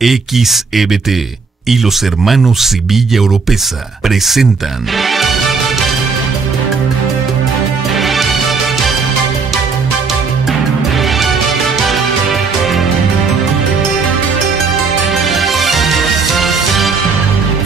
XEBT y los hermanos Sevilla Europeza presentan.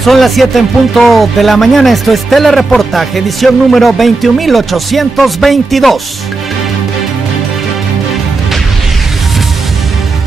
Son las 7 en punto de la mañana. Esto es Telereportaje, edición número 21822.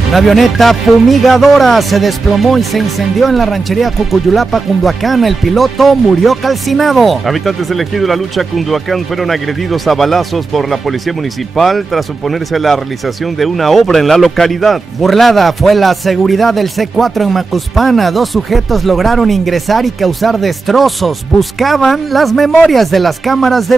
La avioneta fumigadora se desplomó y se incendió en la ranchería Cucuyulapa, Cunduacán. El piloto murió calcinado. Habitantes del ejido La Lucha, Cunduacán, fueron agredidos a balazos por la policía municipal tras oponerse a la realización de una obra en la localidad. Burlada fue la seguridad del C4 en Macuspana. Dos sujetos lograron ingresar y causar destrozos. Buscaban las memorias de las cámaras de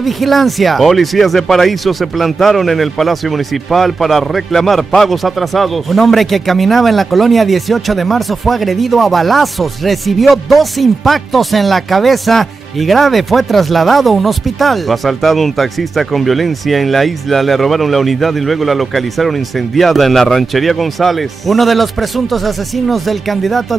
vigilancia. Policías de Paraíso se plantaron en el Palacio Municipal para reclamar pagos atrasados. Un hombre que caminaba en la colonia 18 de marzo fue agredido a balazos, recibió dos impactos en la cabeza y grave fue trasladado a un hospital. Fue asaltado un taxista con violencia en la isla, le robaron la unidad y luego la localizaron incendiada en la ranchería González. Uno de los presuntos asesinos del candidato a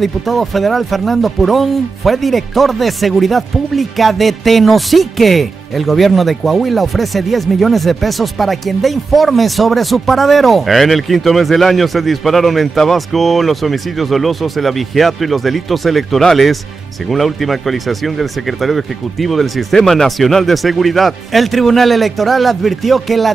diputado federal Fernando Purón fue director de seguridad pública de Tenosique. El gobierno de Coahuila ofrece 10 millones de pesos para quien dé informes sobre su paradero. En el quinto mes del año se dispararon en Tabasco los homicidios dolosos, el abigeato y los delitos electorales, según la última actualización del secretario ejecutivo del Sistema Nacional de Seguridad. El Tribunal Electoral advirtió que la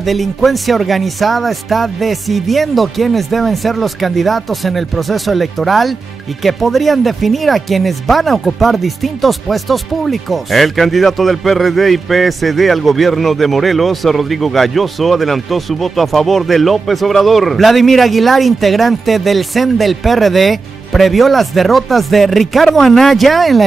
delincuencia organizada está decidiendo quiénes deben ser los candidatos en el proceso electoral y que podrían definir a quienes van a ocupar distintos puestos públicos. El candidato del PRD y PSD al gobierno de Morelos, Rodrigo Galloso, adelantó su voto a favor de López Obrador. Vladimir Aguilar, integrante del CEN del PRD, previó las derrotas de Ricardo Anaya en la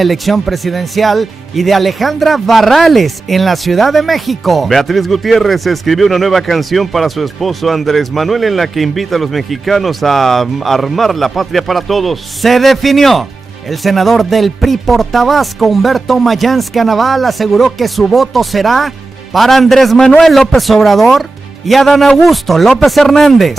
elección presidencial y de Alejandra Barrales en la Ciudad de México. Beatriz Gutiérrez escribió una nueva canción para su esposo Andrés Manuel en la que invita a los mexicanos a armar la patria para todos. Se definió. El senador del PRI por Tabasco, Humberto Mayansca Naval, aseguró que su voto será para Andrés Manuel López Obrador y Adán Augusto López Hernández.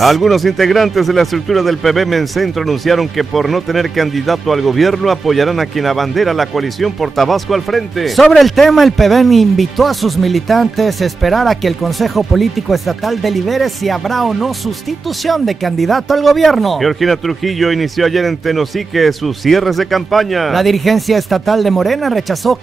Algunos integrantes de la estructura del PBM en centro anunciaron que por no tener candidato al gobierno apoyarán a quien abandera la coalición por Tabasco al frente. Sobre el tema, el PBM invitó a sus militantes a esperar a que el Consejo Político Estatal delibere si habrá o no sustitución de candidato al gobierno. Georgina Trujillo inició ayer en Tenosique sus cierres de campaña. La dirigencia estatal de Morena rechazó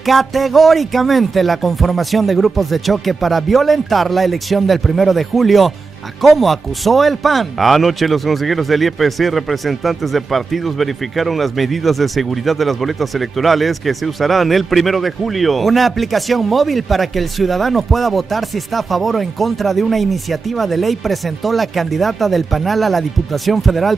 categóricamente la conformación de grupos de choque para violentar la elección del primero de julio a cómo acusó el PAN. Anoche los consejeros del IEPC y representantes de partidos verificaron las medidas de seguridad de las boletas electorales que se usarán el primero de julio. Una aplicación móvil para que el ciudadano pueda votar si está a favor o en contra de una iniciativa de ley presentó la candidata del PANAL a la Diputación Federal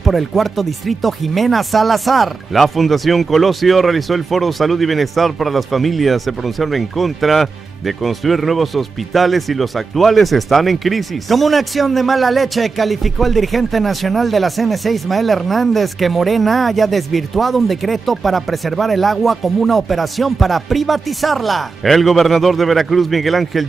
por el cuarto distrito Jimena Salazar. La Fundación Colosio realizó el foro Salud y Bienestar para las familias. Se pronunciaron en contra de construir nuevos hospitales y los actuales están en crisis. Como una acción de mala leche, calificó el dirigente nacional de la CNC Ismael Hernández que Morena haya desvirtuado un decreto para preservar el agua como una operación para privatizarla. El gobernador de Veracruz, Miguel Ángel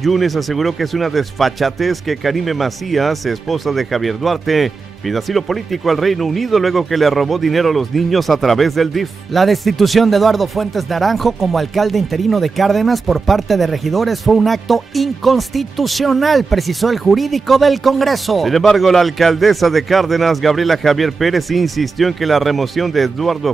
Yunes, aseguró que es una desfachatez que Karime Macías, esposa de Javier Duarte, pide asilo político al Reino Unido luego que le robó dinero a los niños a través del DIF. La destitución de Eduardo Fuentes Naranjo como alcalde interino de Cárdenas por parte de regidores fue un acto inconstitucional, precisó el jurídico del Congreso. Sin embargo, la alcaldesa de Cárdenas, Gabriela Javier Pérez, insistió en que la remoción de Eduardo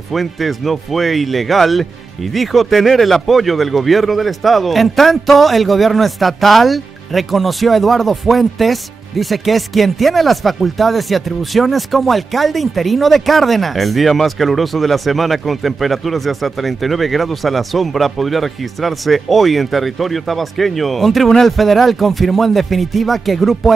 Fuentes no fue ilegal y dijo tener el apoyo del gobierno del estado. En tanto, el gobierno estatal reconoció a Eduardo Fuentes Dice que es quien tiene las facultades y atribuciones como alcalde interino de Cárdenas. El día más caluroso de la semana con temperaturas de hasta 39 grados a la sombra podría registrarse hoy en territorio tabasqueño. Un tribunal federal confirmó en definitiva que Grupo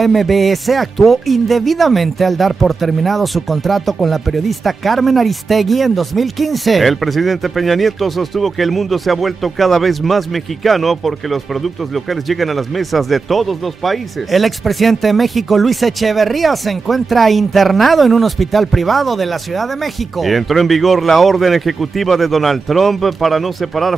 MBS actuó indebidamente al dar por terminado su contrato con la periodista Carmen Aristegui en 2015. El presidente Peña Nieto sostuvo que el mundo se ha vuelto cada vez más mexicano porque los productos locales llegan a las mesas de todos los países. El expresidente de México, Luis Echeverría, se encuentra internado en un hospital privado de la Ciudad de México. Y entró en vigor la orden ejecutiva de Donald Trump para no separar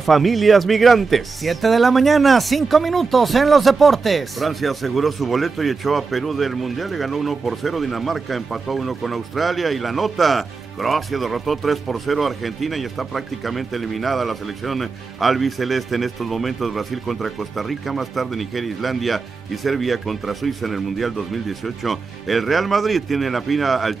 familias migrantes. 7 de la mañana, 5 minutos en los deportes. Francia aseguró su boleto y echó a Perú del Mundial. Le ganó 1 por 0. Dinamarca empató 1 con Australia. Y la nota Croacia derrotó 3 por 0 a Argentina y está prácticamente eliminada la selección albiceleste en estos momentos. Brasil contra Costa Rica, más tarde Nigeria, Islandia y Serbia contra Suiza en el Mundial 2018. El Real Madrid tiene la pina al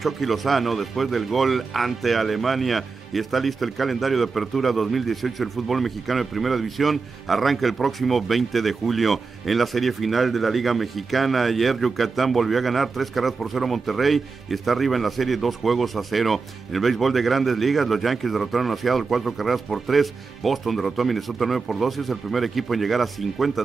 Chucky Lozano después del gol ante Alemania y está listo el calendario de apertura 2018 del fútbol mexicano de primera división. Arranca el próximo 20 de julio. En la serie final de la Liga Mexicana, ayer Yucatán volvió a ganar tres carreras por cero a Monterrey y está arriba en la serie dos juegos a cero. En el béisbol de grandes ligas, los Yankees derrotaron a Seattle cuatro carreras por tres. Boston derrotó a Minnesota 9 por 2 y es el primer equipo en llegar a 50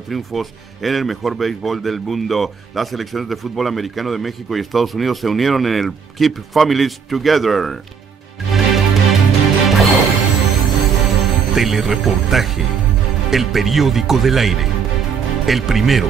triunfos en el mejor béisbol del mundo. Las selecciones de fútbol americano de México y Estados Unidos se unieron en el Keep Families Together. Telereportaje. El periódico del aire. El primero,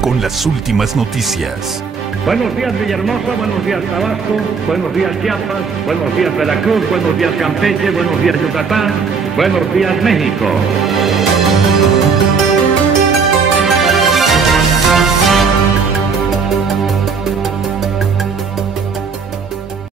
con las últimas noticias. Buenos días Villahermosa, buenos días Tabasco, buenos días Chiapas, buenos días Veracruz, buenos días Campeche, buenos días Yucatán, buenos días México.